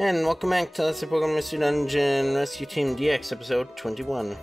And welcome back to Let's Pokemon Mystery Dungeon Rescue Team DX episode 21.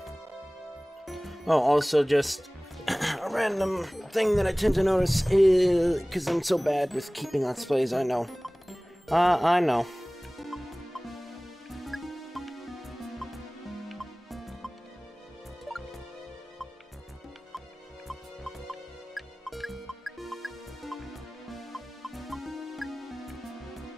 Oh, also just a random thing that I tend to notice is because I'm so bad with keeping on displays, I know. Uh, I know.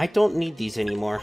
I don't need these anymore.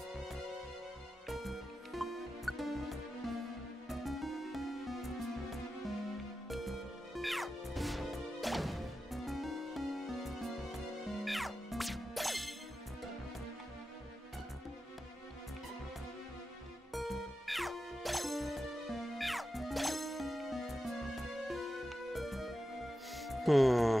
Hmm.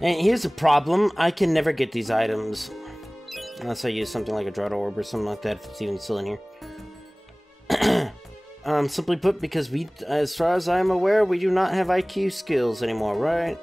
And here's the problem. I can never get these items. Unless I use something like a Drought Orb or something like that, if it's even still in here. um, simply put, because we, as far as I'm aware, we do not have IQ skills anymore, right?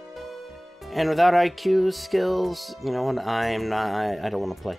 And without IQ skills, you know what, I'm not, I, I don't want to play.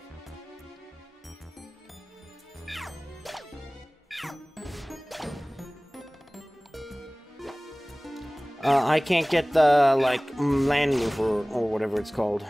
Uh, I can't get the, like, land mover, or whatever it's called.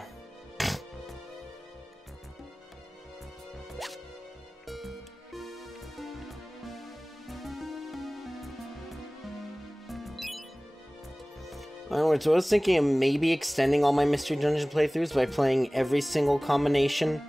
Alright, so I was thinking of maybe extending all my Mystery Dungeon playthroughs by playing every single combination.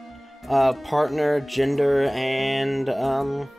Uh, partner, gender, and, um...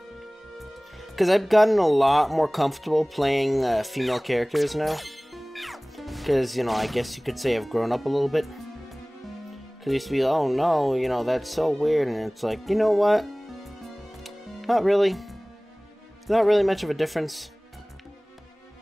Because I've gotten a lot more comfortable playing uh, female characters now. Because, you know, I guess you could say I've grown up a little bit. Because used to be, oh no, you know, that's so weird. And it's like, you know what? Not really. Not really much of a difference.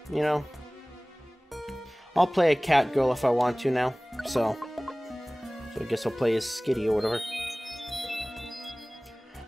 You know? I'll play a cat girl if I want to now. So, so I guess I'll play as Skitty or whatever.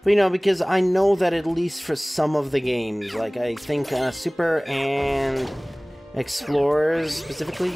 But, you know, because I know that at least for some of the games, like I think uh, Super and Explorers specifically,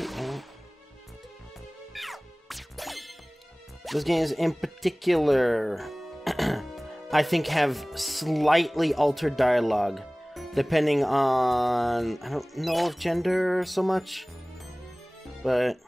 those games in particular, I think have slightly altered dialogue, depending on, I don't know if gender so much, but...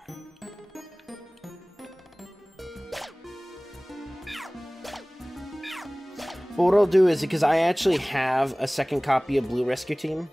But what I'll do is, because I actually have a second copy of Blue Rescue Team,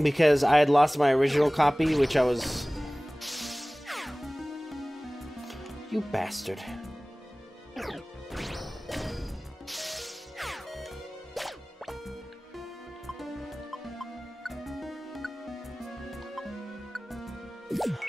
because I had lost my original copy, which I was... You bastard.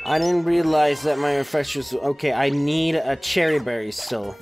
I didn't realize that my refreshers... Okay, I need a Cheri Berry still.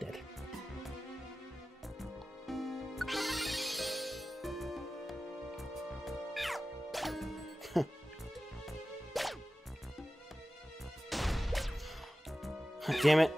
Dead. Damn it.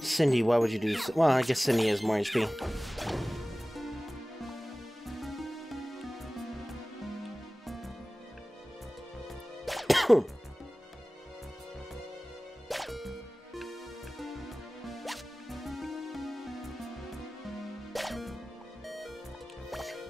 Cindy, why would you do so? Well, I guess Cindy has more HP.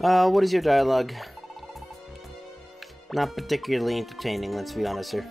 Uh, what is your dialogue? Not particularly entertaining, let's be honest here.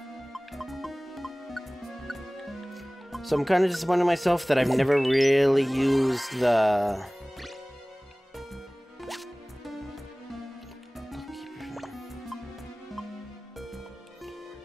So I'm kind of disappointed in myself that I've never really used the...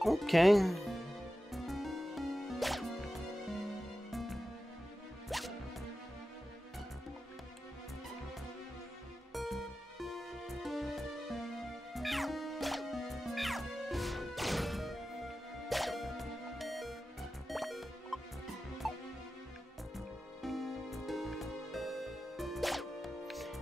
Okay.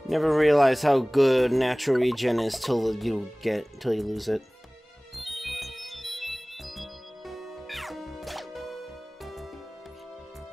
Never realize how good natural regen is till you get till you lose it.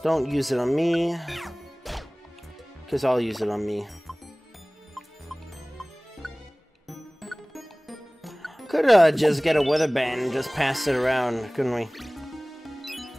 Don't use it on me. Because I'll use it on me. Could uh, just get a weather band and just pass it around, couldn't we?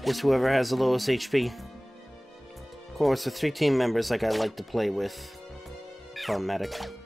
Just whoever has the lowest HP. Of course, with three team members like I like to play with. Problematic. Ha.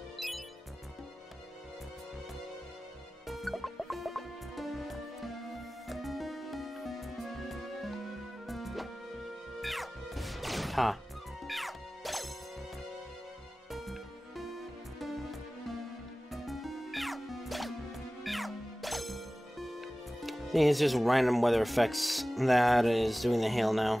It's just random weather effects that is doing the hail now.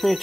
Twenty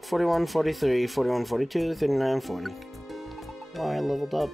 forty one forty three, forty one forty two, thirty nine forty. Oh, I leveled up.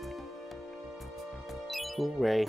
Hooray.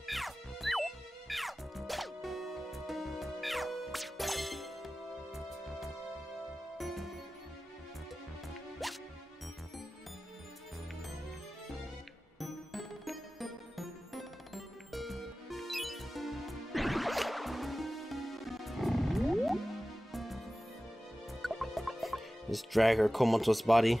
Just drag her comatose body.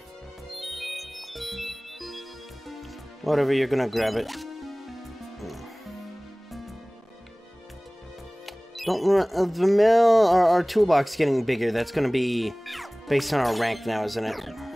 Whatever, you're gonna grab it. Don't run. Uh, the mail, our, our toolbox getting bigger. That's gonna be based on our rank now, isn't it?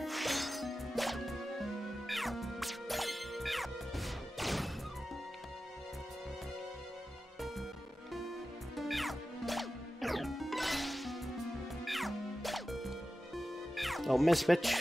Miss, bitch.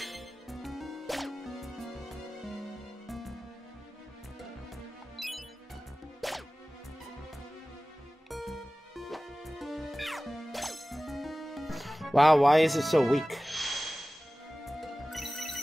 Wow, why is it so weak?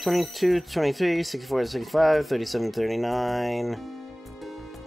22, 23, 64, 65, 37, 39,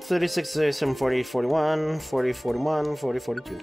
36, 37, 40, 41, 40, 41, 40, 42.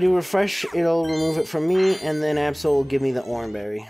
I do refresh, it'll remove it from me, and then Absol will give me the orange berry.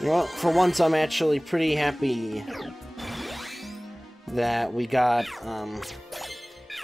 You know? For once, I'm actually pretty happy that we got, um,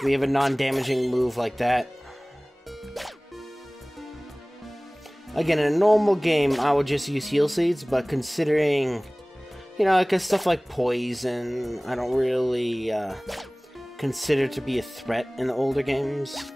we have a non-damaging move like that. Again, in a normal game, I would just use heal seeds, but considering, you know, like stuff like poison, I don't really, uh, considered to be a threat in the older games.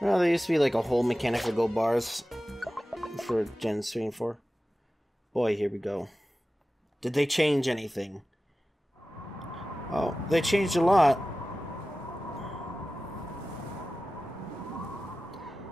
Well, there used to be like a whole mechanic for gold bars for Gen 3 and 4. Boy, here we go. Did they change anything? Oh, they changed a lot.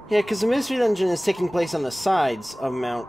Yeah, because the Mystery Dungeon is taking place on the sides of Mount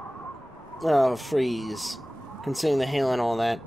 uh, Freeze, considering the hail and all that.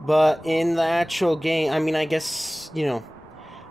But in the actual game, I mean, I guess, you know,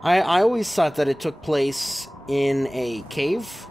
I, I always thought that it took place in a cave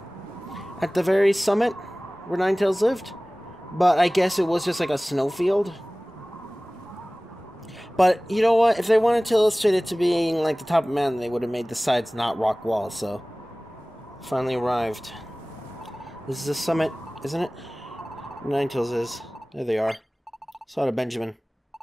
at the very summit where Ninetales lived. But I guess it was just like a snowfield. But you know what? If they wanted to illustrate it to being like the top of the they would have made the sides not rock walls. So, finally arrived. This is the summit, isn't it? Ninetales is. There they are. Saw to Benjamin.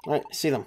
Alright, see them.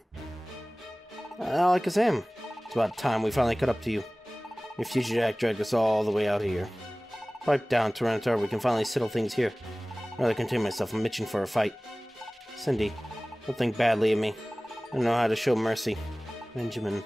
Alakazam. It's about time we finally caught up to you. Your future Jack dragged us all the way out here. Pipe down, Tyranitar, we can finally settle things here. I'd rather contain myself, I'm itching for a fight. Cindy, don't think badly of me. I don't know how to show mercy. Benjamin.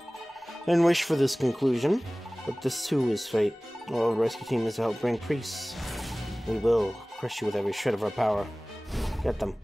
I didn't wish for this conclusion, but this too is fate. Our rescue team is to help bring priests. We will crush you with every shred of our power. Get them.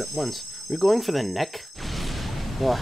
At once. We're going for the neck? Ugh.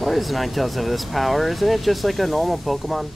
Why does Ninetales have this power? Isn't it just like a normal Pokemon?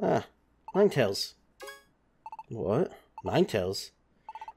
Ah, Ninetales. What? Ninetales?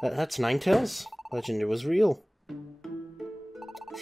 That, that's Ninetales? Legend, it was real.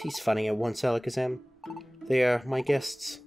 He's funny at once, Alakazam. They are my guests.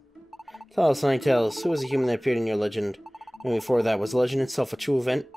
Tell us, Ninetales, who was the human that appeared in your legend? And before that, was legend itself a true event?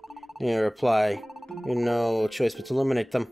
And you reply, you no choice but to eliminate them.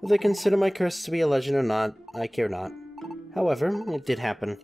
Whether they consider my curse to be a legend or not, I care not. However, it did happen.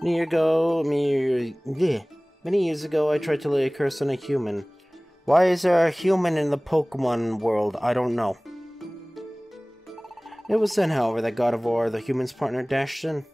Many years ago, many, years ago, I tried to lay a curse on a human. Why is there a human in the Pokemon world? I don't know. It was then, however, that Gardevoir, the human's partner, dashed in.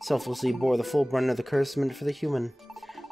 Selflessly bore the full brunt of the curse meant for the human.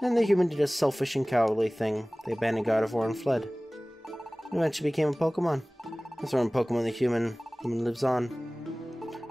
Then the human did a selfish and cowardly thing. They abandoned Gardevoir and fled. eventually became a Pokemon. That's why in Pokemon the human human lives on.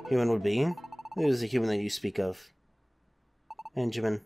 Human would be? Who is the human that you speak of? Benjamin.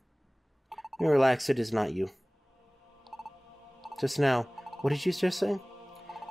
You relax, it is not you. Just now, what did you just say?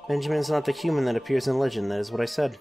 Benjamin is not the human that appears in legend, that is what I said.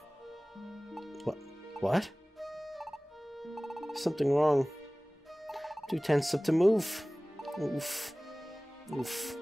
What? What? Something wrong. Too tense up to move. Oof. Oof.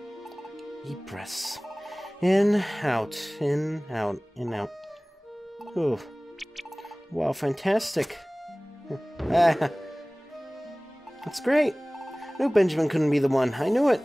Deep breaths. In, out, in, out, in, out. Ooh. Wow, fantastic. ah. That's great. Knew Benjamin couldn't be the one. I knew it.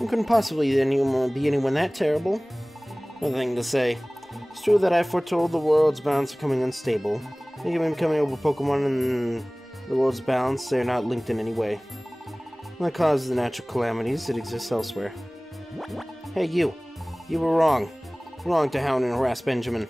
It couldn't possibly be anyone, be anyone that terrible. Nothing to say. It's true that I foretold the world's balance becoming unstable. Even becoming over Pokemon and the world's balance, they're not linked in any way. When cause the natural calamities, that exist elsewhere. Hey, you. You were wrong. Wrong to hound and harass Benjamin.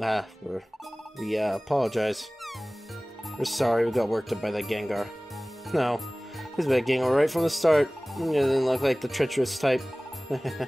Ah, we're, we uh, apologize. We're sorry we got worked up by that Gengar. No, he's been Gengar right from the start. He didn't look like the treacherous type.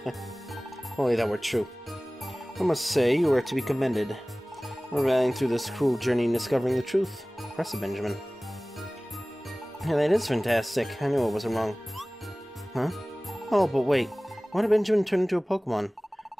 Only that were true. I must say, you are to be commended. We're rallying through this cruel journey and discovering the truth. Impressive, Benjamin. That is fantastic. I knew it wasn't wrong. Huh? Oh, but wait. Why did Benjamin turn into a Pokemon?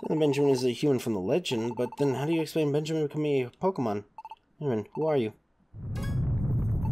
Then Benjamin is a human from the legend, but then how do you explain Benjamin becoming a Pokemon? Benjamin, who are you?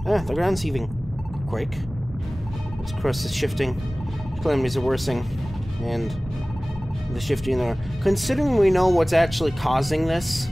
Ah, the ground's heaving. Quake. This crust is shifting. Calamities are worsening. And the shifting there. Considering we know what's actually causing this,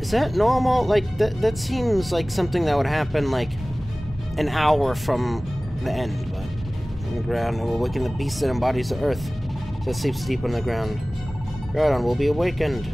is that normal? Like, that, that seems like something that would happen, like, an hour from the end, but on the ground, it will awaken the beast that embodies the earth that sleeps deep on the ground. Groudon will be awakened.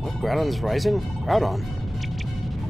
What? Groudon's rising? Groudon?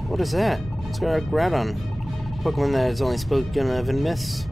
What is that? It's got a Groudon. Pokemon that is only spoken of in myths.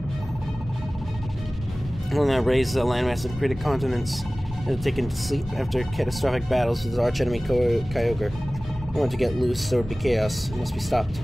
One that raised the landmass and created continents that are taken to sleep after catastrophic battles with his archenemy Kyogre. I want to get loose, there would be chaos. It must be stopped.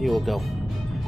You will go.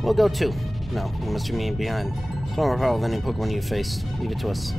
We'll go too. No, you must remain behind. It's more powerful than any Pokemon you faced. Leave it to us.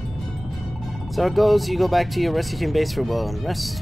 So it goes, you go back to your rescue team base for a while and rest.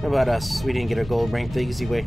What about us? We didn't get our gold rank the easy way.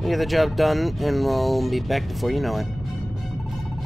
We get the job done, and we'll be back before you know it.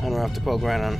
And we're off to Groudon.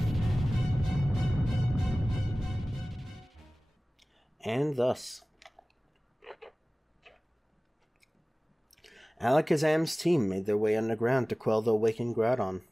And thus... Alakazam's team made their way underground to quell the awakened Groudon.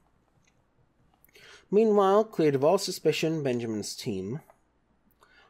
Meanwhile, cleared of all suspicion, Benjamin's team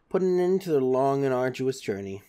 put an end to their long and arduous journey,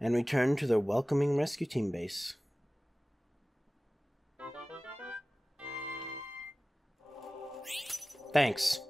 and returned to their welcoming rescue team base. Thanks.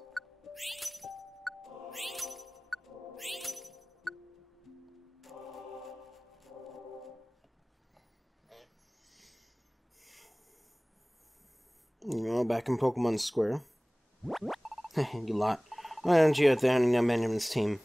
Back in Pokemon Square. you lot. Why aren't you out there hunting Benjamin's team?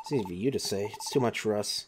It's easy for you to say. It's too much for us.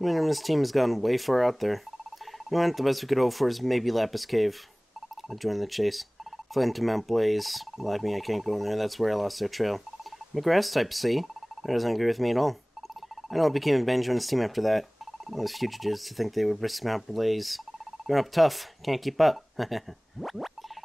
Benjamin's team has gone way far out there. The best we could hope for is maybe Lapis Cave. I joined the chase. Fled to Mount Blaze. Like me, I can't go in there. That's where I lost their trail. I'm a grass type, see? That doesn't agree with me at all. I know it became Benjamin's team after that. Those fugitives to think they would risk Mount Blaze. You're up tough. Can't keep up.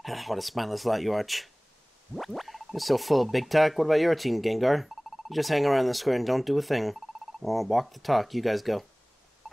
what a spineless lot you are. You're so full of big talk. What about your team, Gengar? You just hang around the square and don't do a thing. I'll walk the talk. You guys go.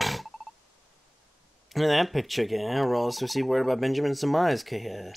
And that picture again, rolls to see word about Benjamin's demise. Okay, uh,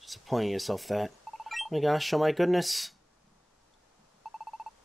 Disappointing yourself that. Oh my gosh, oh my goodness.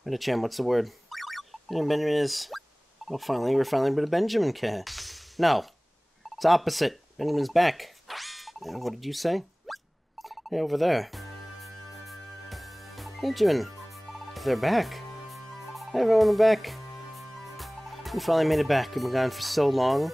Wait a champ, what's the word? Benjamin is... Oh, finally, we're finally rid of Benjamin, K. Uh, no. It's opposite. Benjamin's back. What did you say? Hey, over there. Benjamin. They're back. Hey, everyone, back. We finally made it back. We've been gone for so long.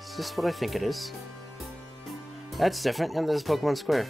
Is this what I think it is? That's different. And there's Pokemon Square.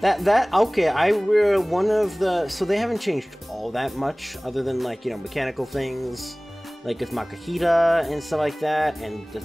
That, that, okay, I were one of the, so they haven't changed all that much, other than, like, you know, mechanical things, like with Makuhita and stuff like that, and the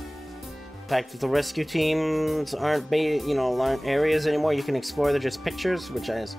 fact that the rescue teams aren't, you know, areas anymore you can explore, they're just pictures, which is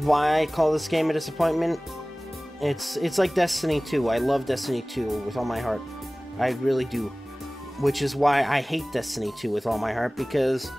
why I call this game a disappointment. It's, it's like Destiny 2, I love Destiny 2 with all my heart. I really do. Which is why I hate Destiny 2 with all my heart, because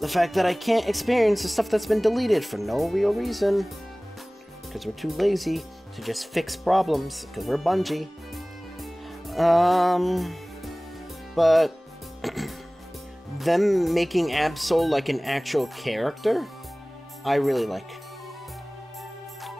the fact that I can't experience the stuff that's been deleted for no real reason. Because we're too lazy to just fix problems, because we're Bungie. Um, but them making Absol like an actual character, I really like.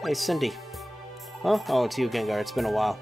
Hey, Cindy. Huh? Oh, it's you, Gengar. It's been a while.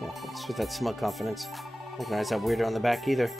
Yeah, it's with that smug confidence. Recognize that weirdo on the back either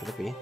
could it be?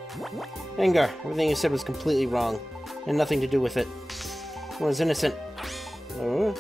Gengar, everything you said was completely wrong. And nothing to do with it. I was innocent. Uh,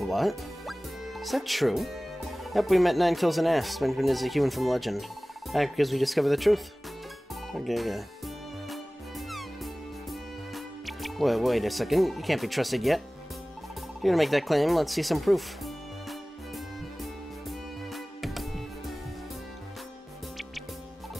what? Is that true? Yep, we met Ninetales and asked. Benjamin is a human from legend. Back because we discovered the truth. Okay, yeah. Wait, wait a second. You can't be trusted yet. You're gonna make that claim. Let's see some proof.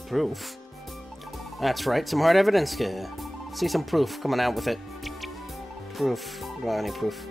Proof? That's right, some hard evidence. See some proof. Coming out with it. Proof. don't have any proof.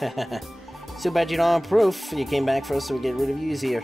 so bad you don't have proof. You came back for us so we get rid of you easier.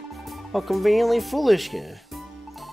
How conveniently foolish.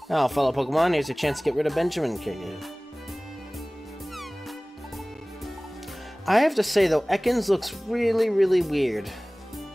Now, fellow Pokemon, here's your chance to get rid of Benjamin, kid. I have to say, though, Ekans looks really, really weird.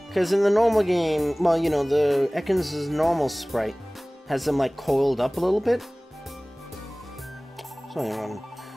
Because in the normal game, well, you know, the Ekans' normal sprite has them, like, coiled up a little bit. It's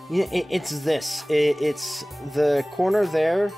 Yeah, it, it's this. It, it's the corner there,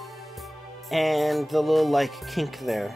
and the little like kink there.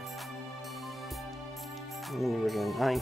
I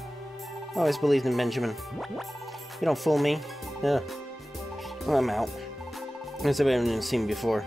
always believed in Benjamin. You don't fool me. Yeah. Well, I'm out. As I've never seen before.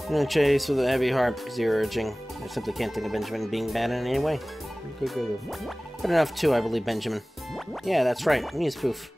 I'm gonna chase with a heavy heart because you're urging. I simply can't think of Benjamin being bad in any way. Good, good, good. Good enough, too, I believe Benjamin. Yeah, that's right. Is Poof.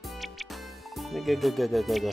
Go, go, go, go, go, go.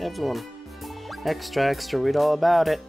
Everyone. Extra, extra, read all about it.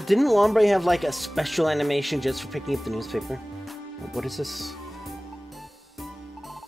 But didn't Lombre have like a special animation just for picking up the newspaper? What is this?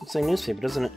It's a newspaper, doesn't it?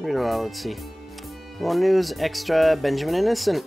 Read it all, let's see. Well, news extra Benjamin Innocent.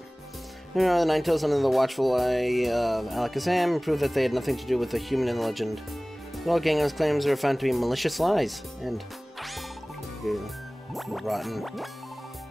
You know, the Ninetales under the watchful eye of Alakazam proved that they had nothing to do with the human in the legend. Well, Gengar's claims were found to be malicious lies, and... Rotten.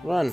Run.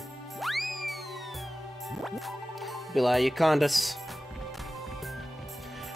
Belie, you conned us.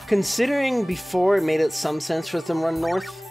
Considering before it made it some sense for them to run north,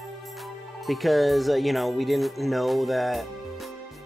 because, uh, you know, we didn't know that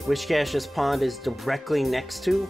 Whiscash's Pond is directly next to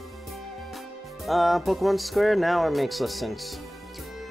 uh, Pokemon Square, now it makes less sense.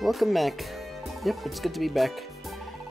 Welcome back. Yep, it's good to be back.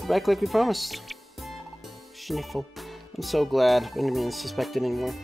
Back like we promised. Sniffle. I'm so glad Benjamin isn't suspected anymore.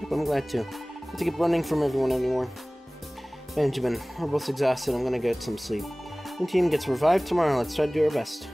Yep, I'm glad too. I have to keep running from everyone anymore. Benjamin, we're both exhausted. I'm gonna get some sleep. The team gets revived tomorrow. Let's try to do our best.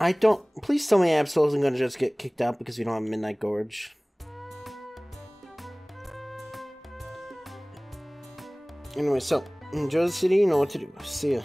I don't... Please tell me Absol isn't gonna just get kicked out because we don't have Midnight Gorge. Anyway, so enjoy the city, you know what to do. See ya.